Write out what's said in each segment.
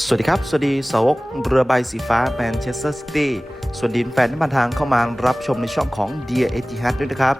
สวัสดีครับ สวัสดีสาวกเรือใบสีฟ้าแมนเชสเตอร์ซิตี้ส่วนดีแฟนที่มาทางเข้ามารับชมในช่องของ Dear e t i h ด้วยนะครับ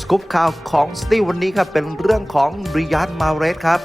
สกู๊ปข่าวของซิตี้วันนี้ครับ เป็นเรื่องของริยัดมาเรสครับ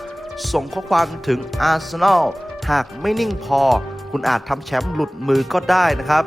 ส่งข้อความถึงอาร์เซนอลหากไม่นิ่งพอ คุณอาจทำแชมป์หลุดมือก็ได้นะครับ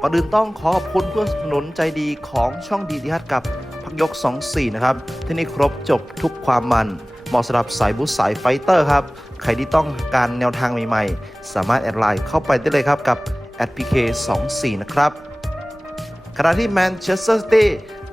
ก่อนอื่นต้องขอขอบคุณเพื่อนสนุนใจดีของช่องดีดีฮักับพักยก 24 นะครับ ที่นี่ครบจบทุกความมัน เหมาะสำหรับสายบูสสายไฟเตอร์ครับ ใครที่ต้องการแนวทางใหม่ๆ สามารถแอดไลน์เข้าไปได้เลยครับกับ @pk 2 4 นะครับขณะที่แมนเชสเตอร์ซิตี้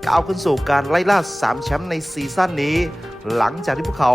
ก้าวขึ้นสู่การไล่ล่า 3 แชมป์ในซีซั่นนี้ หลังจากที่พวกเขา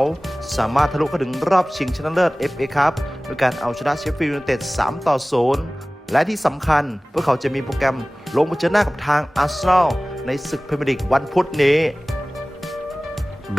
สามารถทะลุเข้าถึงรอบชิงชนะเลิศ FA ครับด้วยการเอาชนะเชฟฟิลด์ยูไนเต็ด 3 ต่อ 0 และที่สำคัญ พวกเขาจะมีโปรแกรมลงมาเจอหน้ากับทางอาร์เซนอลในศึกพรีเมียร์ลีกวันพุธนี้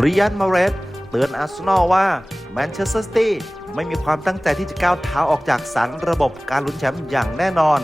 ริยันมาเรส เตือนอาร์เซนอลว่าแมนเชสเตอร์ซิตี้ไม่มีความตั้งใจที่จะก้าวเท้าออกจากสารระบบการลุ้นแชมป์อย่างแน่นอน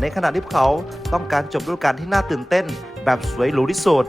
ในขณะที่พวกเขาต้องการจบฤดูกาลที่น่าตื่นเต้น แบบสวยหรูที่สุด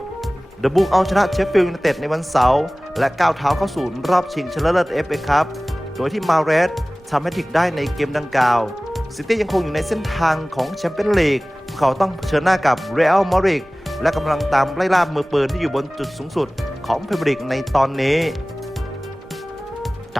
เดอะบูเอาชนะเชฟฟิลด์ยูไนเต็ดในวันเสาร์และก้าวเท้าเข้าสู่รอบชิงชนะเลิศเอฟเอครับโดยที่มาเรสทำให้ทิกได้ในเกมดังกล่าวซิตี้ยังคงอยู่ในเส้นทางของแชมเปี้ยนลีกพวกเขาต้องเผชิญหน้ากับเรอัลมาดริดและกำลังตามไล่ล่ามือปืนที่อยู่บนจุดสูงสุดของพรีเมียร์ลีกในตอนนี้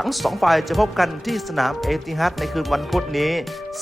ทั้งสองฝ่ายจะพบกันที่สนามเอติฮัดในคืนวันพุธนี้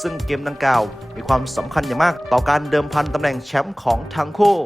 ซึ่งเกมดังกล่าว มีความสำคัญอย่างมากต่อการเดิมพันตำแหน่งแชมป์ของทั้งคู่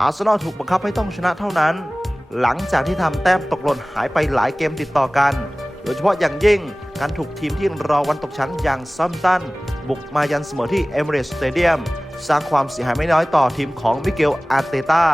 อาร์เซนอลถูกบังคับให้ต้องชนะเท่านั้น หลังจากที่ทำแต้มตกหล่นหายไปหลายเกมติดต่อกัน โดยเฉพาะอย่างยิ่งการถูกทีมที่รอวันตกชั้นอย่างซัมตัน บุกมายันเสมอที่เอเมิเรสสเตเดียมสร้างความเสียหายไม่น้อยต่อทีมของมิเกลอาร์เตตา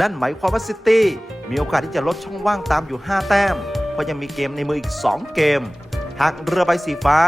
นั่นหมายความว่าซิตี้มีโอกาสที่จะลดช่องว่างตามอยู่ 5 แต้ม เพราะยังมีเกมในมืออีก 2 เกม หากเรือใบสีฟ้า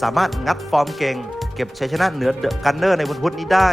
สามารถงัดฟอร์มเก่ง เก็บชัยชนะเหนือเดอะกันเนอร์ในวันพุธนี้ได้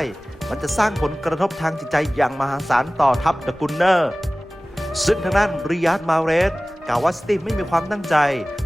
มันจะสร้างผลกระทบทางจิตใจอย่างมหาศาลต่อทัพเดอะกุนเนอร์ ซึ่งทางด้านริยัดมาเรสกล่าวว่าซิตี้ไม่มีความตั้งใจ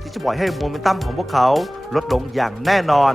ที่จะปล่อยให้โมเมนตัมของพวกเขาลดลงอย่างแน่นอน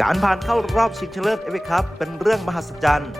การผ่านเข้ารอบชิงชนะเลิศเอฟเอครับเป็นเรื่องมหัศจรรย์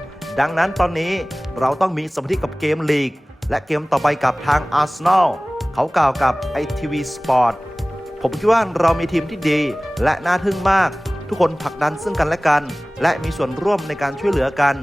ดังนั้นตอนนี้เราต้องมีสมาธิกับเกมลีก และเกมต่อไปกับทางอาร์เซนอล เขากล่าวกับ ITV Sport ผมคิดว่าเรามีทีมที่ดี และน่าทึ่งมาก ทุกคนผลักดันซึ่งกันและกัน และมีส่วนร่วมในการช่วยเหลือกัน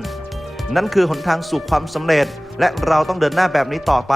นั่นคือหนทางสู่ความสำเร็จ และเราต้องเดินหน้าแบบนี้ต่อไป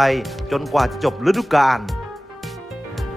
จนกว่าจะจบฤดูกาล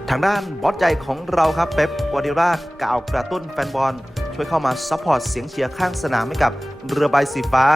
ทางด้านบอสใหญ่ของเราครับเป๊ปกัวเดล่ากล่าวกระตุ้นแฟนบอลช่วยเข้ามาซัพพอร์ตเสียงเชียร์ข้างสนามให้กับเรือใบสีฟ้า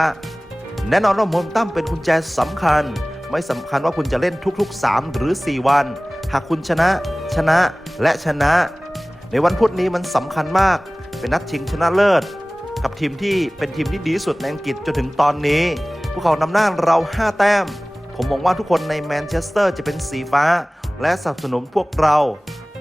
แน่นอนว่าโมเมนตัมเป็นกุญแจสำคัญ ไม่สำคัญว่าคุณจะเล่นทุกๆ 3 หรือ 4 วัน หากคุณชนะ ชนะและชนะ ในวันพุธนี้มันสำคัญมาก เป็นนัดชิงชนะเลิศ กับทีมที่เป็นทีมที่ดีสุดในอังกฤษจนถึงตอนนี้ พวกเขานำหน้าเรา 5 แต้ม ผมมองว่าทุกคนในแมนเชสเตอร์จะเป็นสีฟ้า และสนับสนุนพวกเรา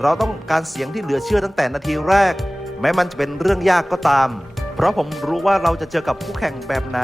เราต้องการเสียงที่เหลือเชื่อตั้งแต่นาทีแรก แม้มันจะเป็นเรื่องยากก็ตาม เพราะผมรู้ว่าเราจะเจอกับคู่แข่งแบบไหน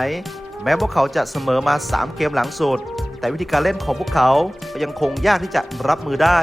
แม้พวกเขาจะเสมอมา 3 เกมหลังสุด แต่วิธีการเล่นของพวกเขาก็ยังคงยากที่จะรับมือได้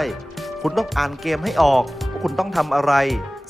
คุณต้องอ่านเกมให้ออกว่าคุณต้องทำอะไร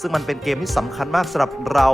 ซึ่งมันเป็นเกมที่สำคัญมากสำหรับเรา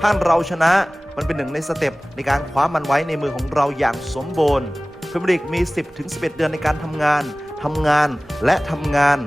ถ้าเราชนะมันเป็นหนึ่งในสเต็ปในการคว้ามันไว้ในมือของเราอย่างสมบูรณ์พรีเมียร์ลีกมี 10ถึง11 เดือนในการทำงาน ทำงานและทำงาน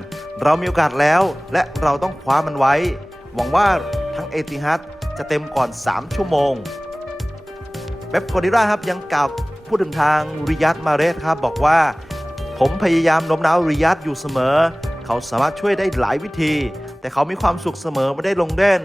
เรามีโอกาสแล้ว และเราต้องคว้ามันไว้ หวังว่าทั้งเอติฮัดจะเต็มก่อน 3 ชั่วโมงเป๊ปกวาร์ดิโอลาครับยังกล่าว พูดถึงทางริยัตมาเรสครับบอกว่า ผมพยายามโน้มน้าวริยัตอยู่เสมอ เขาสามารถช่วยได้หลายวิธี แต่เขามีความสุขเสมอไม่ได้ลงเล่น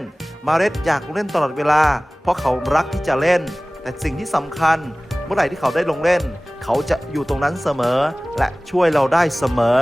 มาเรสอยากลงเล่นตลอดเวลา เพราะเขารักที่จะเล่น แต่สิ่งที่สำคัญเมื่อไหร่ที่เขาได้ลงเล่น เขาจะอยู่ตรงนั้นเสมอ และช่วยเราได้เสมอ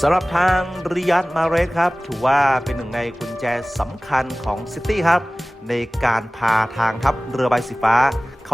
สำหรับทางริยัตมาเรสครับ ถือว่าเป็นหนึ่งในกุญแจสำคัญของซิตี้ครับ ในการพาทางทัพเรือใบสีฟ้า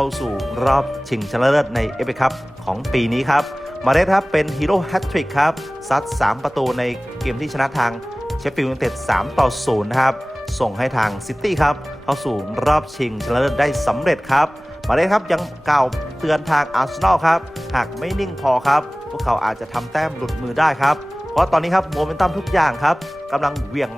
เข้าสู่รอบชิงชนะเลิศในเอฟเอคัพของปีนี้ครับ มาเรสครับเป็นฮีโร่แฮตทริกครับซัด 3 ประตูในเกมที่ชนะทางเชฟฟิลด์ยูไนเต็ด3ต่อ0นะครับ ส่งให้ทางซิตี้ครับ เข้าสู่รอบชิงชนะเลิศได้สำเร็จครับ มาเลยครับยังกล่าวเตือนทางอาร์เซนอลครับ หากไม่นิ่งพอครับ พวกเขาอาจจะทำแต้มหลุดมือได้ครับเพราะตอนนี้ครับโมเมนตัมทุกอย่างครับกำลังเหวี่ยง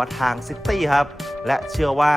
มาทางซิตี้ครับ และเชื่อว่า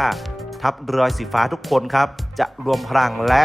ทัพเรือสีฟ้าทุกคนครับ จะรวมพลังและ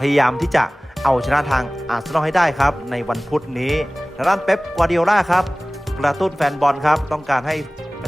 พยายามที่จะเอาชนะทางอาร์เซนอลให้ได้ครับ ในวันพุธนี้ทางด้านเป๊ปกวาร์ดิโอลาครับกระตุ้นแฟนบอลครับ ต้องการให้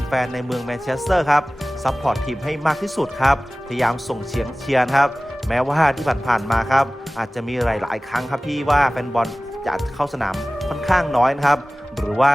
แฟนๆในเมืองแมนเชสเตอร์ครับซัพพอร์ตทีมให้มากที่สุดครับ พยายามส่งเสียงเชียร์ครับ แม้ว่าที่ผ่านๆมาครับ อาจจะมีหลายๆครั้งครับที่ว่าแฟนบอลจะเข้าสนามค่อนข้างน้อยนะครับ หรือว่า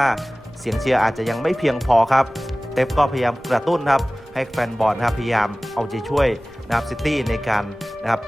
เสียงเชียร์อาจจะยังไม่เพียงพอครับเป๊ปก็พยายามกระตุ้นครับให้แฟนบอลครับพยายามเอาใจช่วยนะครับซิตี้ในการนะครับ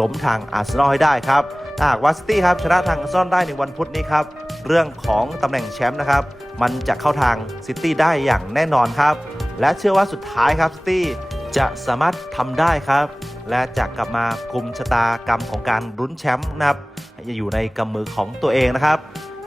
ล้มทางอาร์เซนอลให้ได้ครับถ้าหากว่าซิตี้ครับชนะทางอาร์เซนอลได้ในวันพุธนี้ครับเรื่องของตำแหน่งแชมป์นะครับมันจะเข้าทางซิตี้ได้อย่างแน่นอนครับ และเชื่อว่าสุดท้ายครับซิตี้จะสามารถทำได้ครับ และจะกลับมากุมชะตากรรมของการรุ้นแชมป์นะครับจะอยู่ในกำมือของตัวเองนะครับ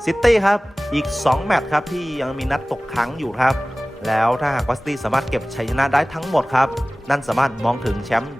ซิตี้ครับอีก 2 แมตช์ครับที่ยังมีนัดตกค้างอยู่ครับ แล้วถ้าหากว่าซิตี้สามารถเก็บชัยชนะได้ทั้งหมดครับ นั่นสามารถมองถึงแชมป์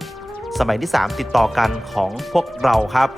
สมัยที่ 3 ติดต่อกันของพวกเราครับ